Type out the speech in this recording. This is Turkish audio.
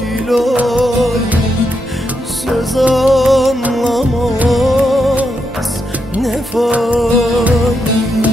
lay Söz anlamaz ne fayda